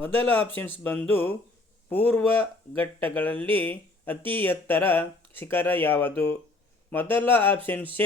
ಮೊದಲ ಆಪ್ಷನ್ಸ್ ಬಂದು ಪೂರ್ವ ಘಟ್ಟಗಳಲ್ಲಿ ಅತಿ ಎತ್ತರ ಶಿಖರ ಯಾವುದು? ಮೊದಲ ಆಪ್ಷನ್ಸ್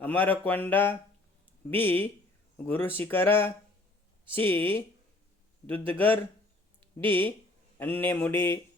ಅಮರಕೊಂಡ, ಬಿ ಗುರು ಶಿಖರ ಸಿ, ದುದ್ಗರ್, ಡಿ, ಅನ್ನೆಮುಡಿ.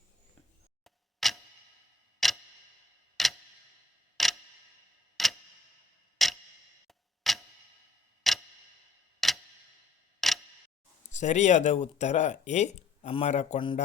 ಸರಿಯಾದ ಉತ್ತರ ಎ, ಅಮರಕೊಂಡ.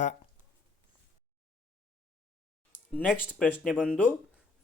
ನೆಕ್ಸ್ಟ್ ಪ್ರಶ್ನೆ ಬಂದು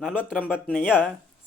ನಲವತ್ತೊಂಬತ್ತನೆಯ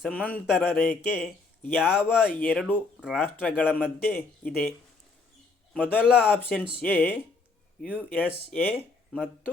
ಸಮಾಂತರ ರೇಖೆ ಯಾವ ಎರಡು ರಾಷ್ಟ್ರಗಳ ಮಧ್ಯೆ ಇದೆ? ಮೊದಲ options A U S A ಮತ್ತು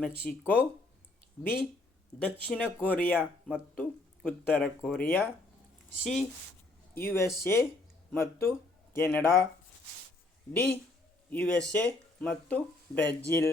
ಮೆಕ್ಸಿಕೋ, ಬಿ, ದಕ್ಷಿಣ ಕೊರಿಯಾ ಮತ್ತು ಉತ್ತರ Korea, C U S A ಮತ್ತು Canada, D U S A ಮತ್ತು ಬ್ರೆಜಿಲ್.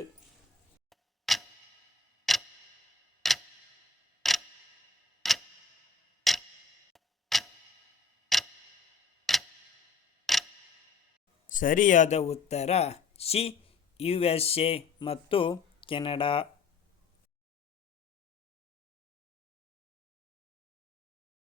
ಸರಿಯಾದ ಉತ್ತರ ಸಿ ಯು ಎಸ್ ಎ ಮತ್ತು ಕೆನಡಾ.